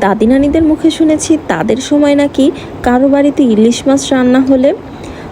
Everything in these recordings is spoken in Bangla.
দাদি নানিদের মুখে শুনেছি তাদের সময় নাকি কারও বাড়িতে ইলিশ মাছ রান্না হলে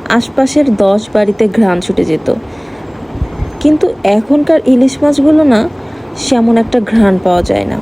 আশপাশের দশ বাড়িতে ঘ্রাণ ছুটে যেত। কিন্তু এখনকার ইলিশ মাছগুলো না সেমন একটা ঘ্রাণ পাওয়া যায় না।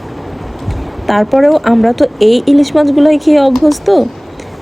তারপরেও আমরা তো এই ইলিশ মাছগুলোই খেয়ে অভ্যস্ত।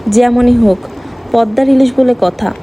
যেমনই হোক, পদ্মার ইলিশ বলে কথা।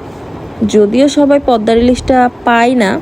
যদিও সবাই পদ্মার ইলিশটা পায় না,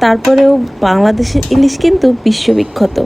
তারপরেও বাংলাদেশের ইলিশ কিন্তু বিশ্ববিখ্যাত।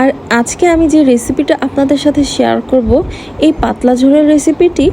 আর আজকে আমি যে রেসিপিটা আপনাদের সাথে শেয়ার করব, এই পাতলা ঝোলের রেসিপিটি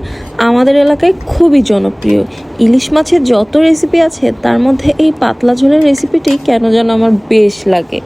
আমাদের এলাকায় খুবই জনপ্রিয়। ইলিশ মাছের যত রেসিপি আছে, তার মধ্যে এই পাতলা ঝোলের রেসিপিটি কেন যেন আমার বেশ লাগে।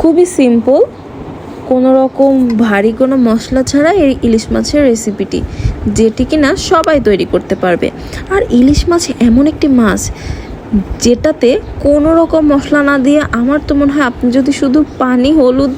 খুবই সিম্পল কোনো রকম ভারী কোনো মশলা ছাড়া এই ইলিশ মাছের রেসিপিটি যেটি কিনা সবাই তৈরি করতে পারবে। আর ইলিশ মাছ এমন একটি মাছ যেটাতে কোনো রকম মশলা না দিয়ে আমার তো মনে হয় আপনি যদি শুধু পানি, হলুদ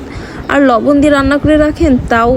আর লবণ দিয়ে রান্না করে রাখেন, তাও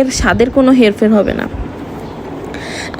এর স্বাদের কোনো হেরফের হবে না।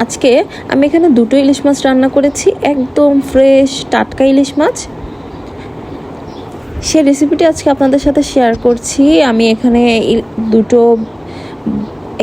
আজকে আমি এখানে দুটো ইলিশ মাছ রান্না করেছি, একদম ফ্রেশ টাটকা ইলিশ মাছ। সে রেসিপিটি আজকে আপনাদের সাথে শেয়ার করছি। আমি এখানে দুটো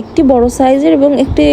একটি বড় সাইজের এবং একটি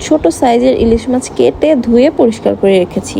ছোট সাইজের ইলিশ মাছ কেটে ধুয়ে পরিষ্কার করে রেখেছি।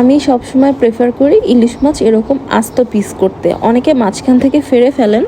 আমি সবসময় প্রেফার করি ইলিশ মাছ এরকম আস্ত পিস করতে। অনেকে মাঝখান থেকে ফেরে ফেলেন।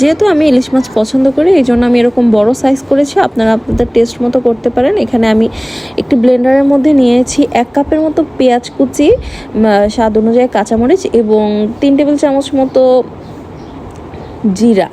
যেহেতু আমি ইলিশ মাছ পছন্দ করি, এই জন্য আমি এরকম বড় সাইজ করেছি। আপনারা আপনাদের টেস্ট মতো করতে পারেন। এখানে আমি একটি ব্লেন্ডারের মধ্যে নিয়েছি এক কাপের মতো পেঁয়াজ কুচি স্বাদ অনুযায়ী কাঁচামরিচ এবং তিন টেবিল চামচ মতো জিরা।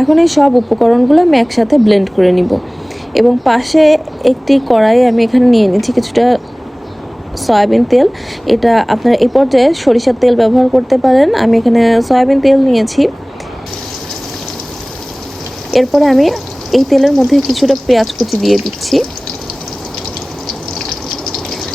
এখন এই সব উপকরণগুলো আমি একসাথে ব্লেন্ড করে নিব। এবং পাশে একটি কড়াই আমি এখানে নিয়ে নিচ্ছি কিছুটা সয়াবিন তেল। এটা আপনারা এই পর্যায়ে সরিষার তেল ব্যবহার করতে পারেন। আমি এখানে সয়াবিন তেল নিয়েছি। এরপরে আমি এই তেলের মধ্যে কিছুটা পেঁয়াজ কুচি দিয়ে দিচ্ছি।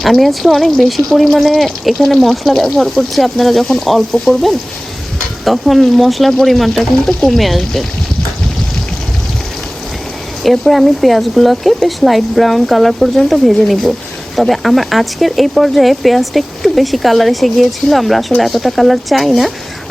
আমি আজকে অনেক বেশি পরিমাণে এখানে মশলা ব্যবহার করছি। আপনারা যখন অল্প করবেন, তখন মশলার পরিমাণটা কিন্তু কমে আসবে। এরপর আমি পেঁয়াজগুলোকে বেশ লাইট ব্রাউন কালার পর্যন্ত ভেজে নিব। তবে আমার আজকের এই পর্যায়ে পেঁয়াজটা একটু বেশি কালার এসে গিয়েছিল, আমরা আসলে এতটা কালার চাই না,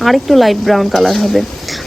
আর একটু লাইট ব্রাউন কালার হবে।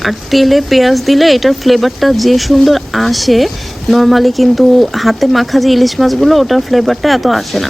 আর তেলে পেঁয়াজ দিলে এটার ফ্লেভারটা যে সুন্দর আসে নর্মালি কিন্তু হাতে মাখা যে ইলিশ মাছগুলো, ওটার ফ্লেভারটা এত আসে না।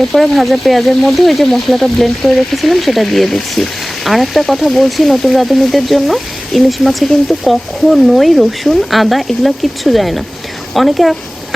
এরপরে ভাজা পেঁয়াজের মধ্যে ওই যে মশলাটা ব্লেন্ড করে রেখেছিলাম, সেটা দিয়ে দিচ্ছি। আর একটা কথা বলছি নতুন রাঁধুনিদের জন্য, ইলিশ মাছে কিন্তু কখনোই রসুন, আদা এগুলো কিচ্ছু যায় না। অনেকে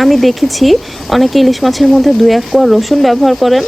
আমি দেখেছি, অনেকে ইলিশ মাছের মধ্যে দু এক কোয়া রসুন ব্যবহার করেন।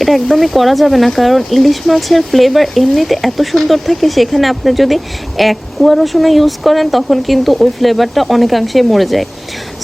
এটা একদমই করা যাবে না, কারণ ইলিশ মাছের ফ্লেভার এমনিতে এত সুন্দর থাকে, সেখানে আপনি যদি এক কুয়া রসুন ইউজ করেন, তখন কিন্তু ওই ফ্লেভারটা অনেকাংশেই মরে যায়।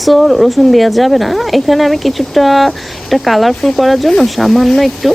সো রসুন দেওয়া যাবে না। এখানে আমি কিছুটা, এটা কালারফুল করার জন্য সামান্য একটু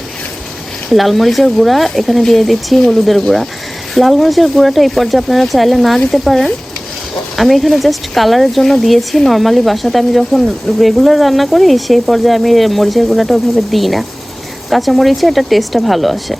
লাল মরিচের গুঁড়া, এখানে দিয়ে দিচ্ছি হলুদের গুঁড়া। লাল মরিচের গুঁড়াটা এই পর্যায়ে আপনারা চাইলে না দিতে পারেন। আমি এখানে জাস্ট কালারের জন্য দিয়েছি। নর্মালি বাসাতে আমি যখন রেগুলার রান্না করি, সেই পর্যায়ে আমি মরিচের গুঁড়াটা ওইভাবে দিই না। কাঁচামরিচে এটা টেস্টটা ভালো আসে।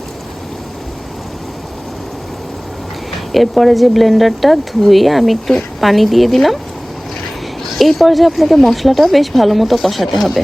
এরপরে যে ব্লেন্ডারটা ধুয়ে আমি একটু পানি দিয়ে দিলাম। এই পর্যায়ে আপনাকে মশলাটা বেশ ভালো মতো কষাতে হবে।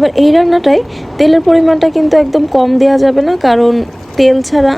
আবার এই রান্নাটাই তেলের পরিমাণটা কিন্তু একদম কম দেওয়া যাবে না, কারণ তেল ছাড়া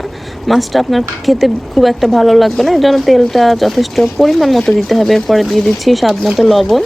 মাছটা আপনার খেতে খুব একটা ভালো লাগবে না। এর জন্য তেলটা যথেষ্ট পরিমাণ মতো দিতে হবে। এরপরে দিয়ে দিচ্ছি স্বাদ মতো লবণ।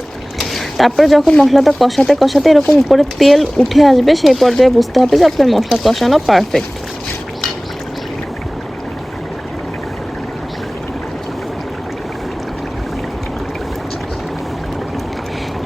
তারপরে যখন মশলাটা কষাতে কষাতে এরকম উপরে তেল উঠে আসবে, সেই পর্যায়ে বুঝতে হবে যে আপনার মশলা কষানো পারফেক্ট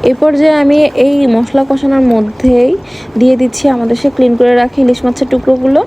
এই পর্যায়ে আমি এই মশলা কষানোর মধ্যেই দিয়ে দিচ্ছি আমাদের সে ক্লিন করে রাখি ইলিশ মাছের টুকরোগুলো।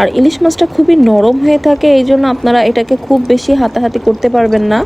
আর ইলিশ মাছটা খুবই নরম হয়ে থাকে, এই জন্য আপনারা এটাকে খুব বেশি হাতাহাতি করতে পারবেন না।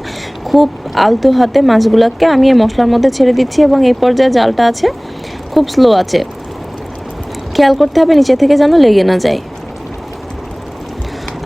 খুব আলতু হাতে মাছগুলোকে আমি এই মশলার মধ্যে ছেড়ে দিচ্ছি এবং এই পর্যায়ে জালটা আছে, খুব স্লো আছে। খেয়াল করতে হবে নিচে থেকে যেন লেগে না যায়।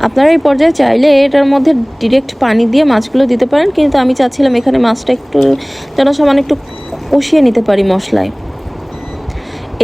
আপনারা এই পর্যায়ে চাইলে এটার মধ্যে ডিরেক্ট পানি দিয়ে মাছগুলো দিতে পারেন, কিন্তু আমি চাচ্ছিলাম এখানে মাছটা একটু যেন সমান একটু কষিয়ে নিতে পারি মশলায়।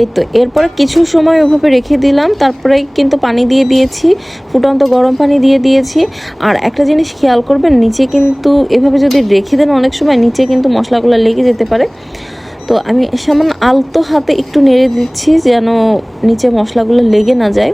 এই তো, এরপরে কিছু সময় ওভাবে রেখে দিলাম, তারপরে কিন্তু পানি দিয়ে দিয়েছি, ফুটন্ত গরম পানি দিয়ে দিয়েছি। আর একটা জিনিস খেয়াল করবেন, নিচে কিন্তু এভাবে যদি রেখে দেন অনেক সময় নিচে কিন্তু মশলাগুলো লেগে যেতে পারে। তো আমি সামান্য আলতো হাতে একটু নেড়ে দিচ্ছি যেন নিচে মশলাগুলো লেগে না যায়।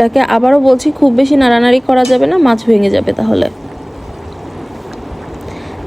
এটাকে আবারও বলছি, খুব বেশি নাড়ানাড়ি করা যাবে না, মাছ ভেঙে যাবে তাহলে।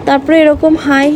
তারপরে এরকম হাই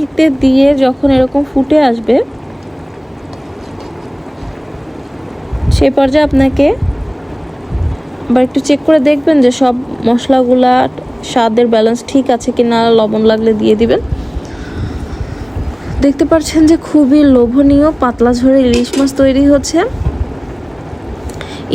দিয়ে যখন এরকম ফুটে আসবে সেই পর্যায়ে আপনাকে আবার একটু চেক করে দেখবেন যে সব মশলাগুলা স্বাদের ব্যালেন্স ঠিক আছে কি না লবণ লাগলে দিয়ে দিবেন। দেখতে পাচ্ছেন যে খুবই লোভনীয়, পাতলা ঝরে ইলিশ মাছ তৈরি হচ্ছে।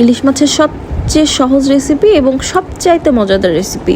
ইলিশ মাছের সবচেয়ে সহজ রেসিপি এবং সবচাইতে মজাদার রেসিপি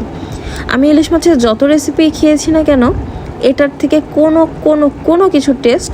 আমি ইলিশ মাছের যত রেসিপি খেয়েছি না কেন, এটার থেকে কোনো কোনো কোনো কিছু টেস্ট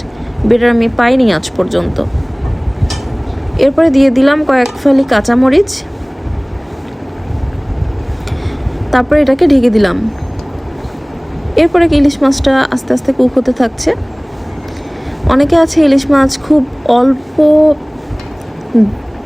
বেটার আমি পাইনি আজ পর্যন্ত। এরপরে দিয়ে দিলাম কয়েক ফালি কাঁচামরিচ। তারপরে এটাকে ঢেকে দিলাম। এরপরে ইলিশ মাছটা আস্তে আস্তে কুক হতে থাকছে। অনেকে আছে ইলিশ মাছ খুব অল্প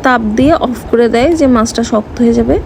তাপ দিয়ে অফ করে দেয় যে মাছটা শক্ত হয়ে যাবে।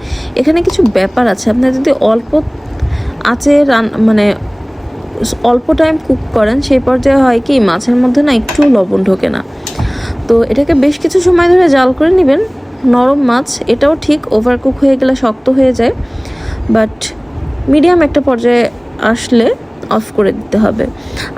এখানে কিছু ব্যাপার আছে। আপনার যদি অল্প আছে রান মানে অল্প টাইম কুক করেন, সেই পর্যায়ে হয় কি, মাছের মধ্যে না একটু লবণ ঢোকে না। তো এটাকে বেশ কিছু সময় ধরে জাল করে নেবেন। নরম মাছ, এটাও ঠিক ওভার কুক হয়ে গেলে শক্ত হয়ে যায়। বাট মিডিয়াম একটা পর্যায়ে আসলে অফ করে দিতে হবে।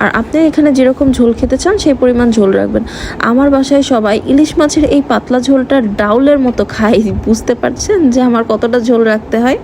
আর আপনি এখানে যেরকম ঝোল খেতে চান, সেই পরিমাণ ঝোল রাখবেন। আমার বাসায় সবাই ইলিশ মাছের এই পাতলা ঝোলটা ডাউলের মতো খাই বুঝতে পারছেন যে আমার কতটা ঝোল রাখতে হয়?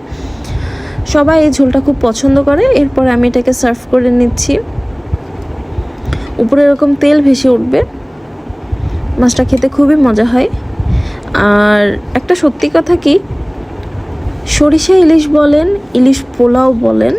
সবাই এই ঝোলটা খুব পছন্দ করে, এরপরে আমি এটাকে সার্ভ করে নিচ্ছি। উপরে এরকম তেল ভেসে উঠবে। মাছটা খেতে খুবই মজা হয়। আর একটা সত্যি কথা কি? সরিষা ইলিশ বলেন, ইলিশ পোলাও বলেন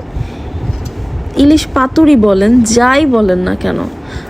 ইলিশ পাতুরি বলেন, যাই বলেন না কেন।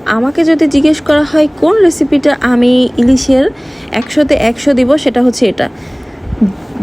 আমাকে যদি জিজ্ঞেস করা হয়, কোন রেসিপিটা আমি ইলিশের একশোতে একশো দিব, সেটা হচ্ছে এটা।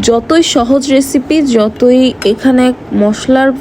যতই সহজ রেসিপি যতই এখানে মশলার,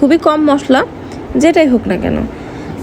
খুবই কম মশলা, যেটাই হোক না কেন।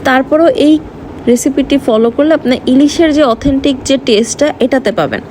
তারপরও এই রেসিপিটি ফলো করলে আপনার ইলিশের যে অথেন্টিক যে টেস্টটা এটাতে পাবেন।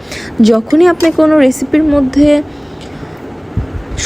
যখনই আপনি কোনো রেসিপির মধ্যে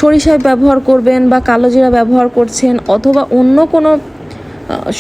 সরিষায় ব্যবহার করবেন বা কালো জিরা ব্যবহার করছেন অথবা অন্য কোনো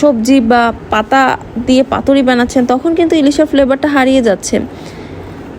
সবজি বা পাতা দিয়ে পাতুরি বানাচ্ছেন, তখন কিন্তু ইলিশের ফ্লেভারটা হারিয়ে যাচ্ছে।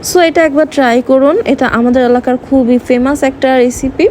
সো এটা একবার ট্রাই করুন। এটা আমাদের এলাকার খুবই ফেমাস একটা রেসিপি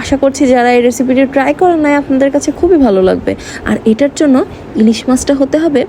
আশা করছি যারা এই রেসিপিটি ট্রাই করেন নাই, আপনাদের কাছে খুবই ভালো লাগবে। আর এটার জন্য ইলিশ মাছটা হতে হবে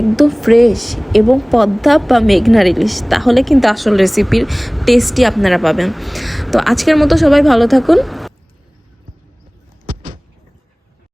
একদম ফ্রেশ এবং পদ্মা বা মেঘনার ইলিশ। তাহলে কিন্তু আসল রেসিপির টেস্টই আপনারা পাবেন। তো আজকের মতো সবাই ভালো থাকুন।